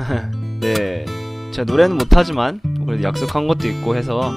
네, 제가 노래는 못하지만 그래도 약속한 것도 있고 해서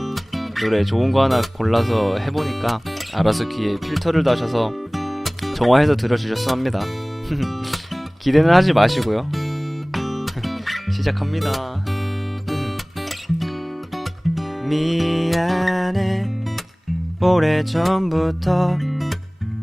노래 좋은 거 하나 골라서 해보니까 알아서 귀에 필터를 다셔서 정화해서 들어주셨으면 합니다. 기대는 하지 마시고요. 시작합니다. 미안해 오래전부터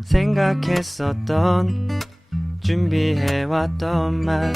생각했었던 준비해왔던 말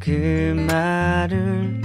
그 말을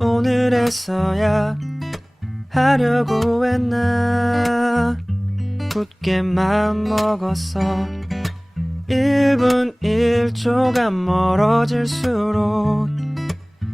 오늘에서야 하려고 했나? 굳게 마음 먹었어 1분 1초가 멀어질수록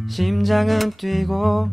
심장은 뛰고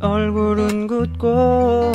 얼굴은 굳고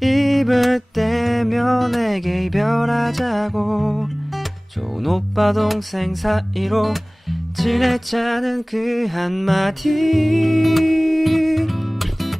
입을 떼며 내게 이별하자고 좋은 오빠 동생 사이로 지냈자는 그 한마디.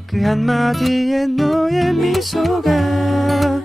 그 한마디에 너의 미소가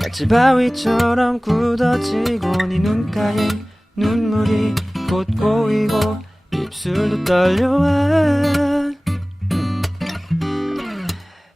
마치 바위처럼 굳어지고 네 눈가에 눈물이 곧 고이고 입술도 떨려와.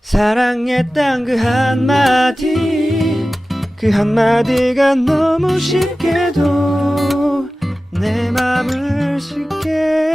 사랑했단 그 한마디. 그 한마디가 너무 쉽게도 내 맘을 쉽게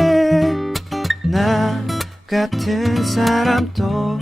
나 같은 사람 또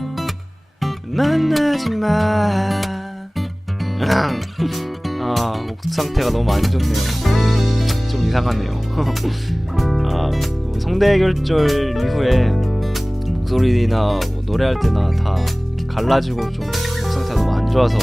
만나지 마. 아, 목 상태가 너무 안 좋네요. 좀 이상하네요. 아, 뭐 성대결절 이후에 목소리나 뭐 노래할 때나 다 갈라지고 좀 목 상태가 너무 안 좋아서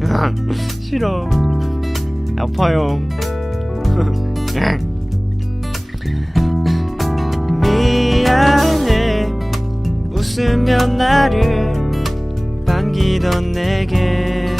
싫어. 아파요. 반기던 내게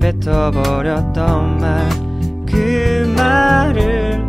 뱉어버렸던 말 그 말을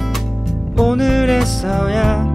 오늘에서야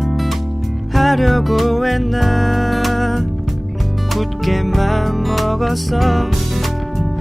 하려고 했나? 굳게 마음 먹었어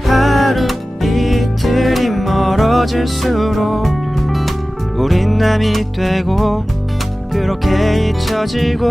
하루 이틀이 멀어질수록 우린 남이 되고 그렇게 잊혀지고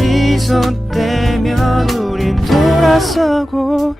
이 손 떼면 우린 돌아서고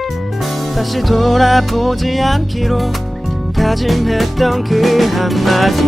다시 돌아보지 않기로 다짐했던 그 한마디.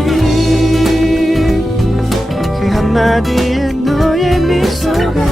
그 한마디에 너의 미소가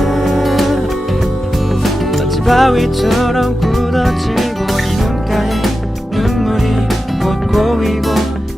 마치 바위처럼 굳어지고 이 눈가에 눈물이 곧 고이고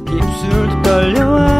입술도 떨려와.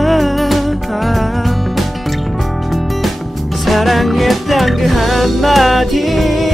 사랑했던 그 한마디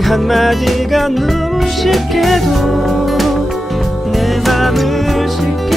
그 한마디가 너무 쉽게도 내 맘을 쉽게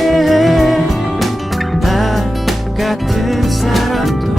해나 같은 사람도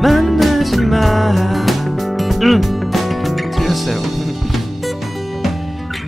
만나지 마. 음, 틀렸어요.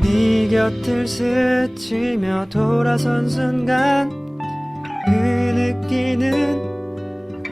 네 곁을 스치며 돌아선 순간 그 느끼는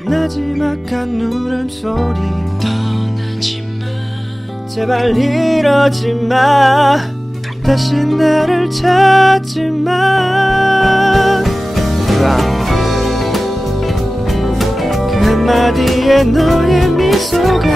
나지막한 울음소리 제발 이러지 마. 다시 나를 찾지 마. 그 한마디에 너의 미소가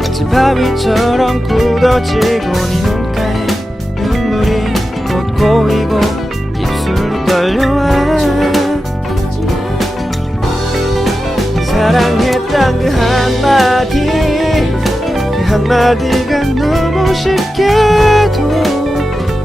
마치 바위처럼 굳어지고 네 눈가에 눈물이 곧 고이고 입술이 떨려와. 사랑했던 그 한마디 그 한마디가 너무 쉽게도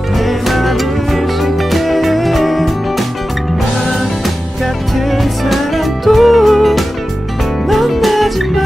내 맘을 쉽게 해나 같은 사람 도 만나지 마.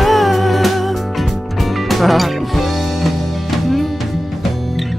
음,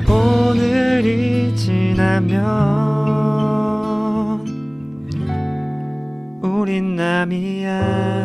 오늘이 지나면 우린 남이야.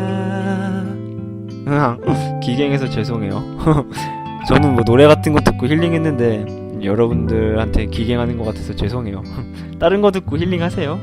기갱해서 죄송해요 저는 뭐 노래 같은 거 듣고 힐링했는데 여러분들한테 기갱하는 것 같아서 죄송해요. 다른 거 듣고 힐링하세요.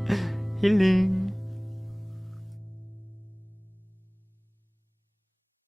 힐링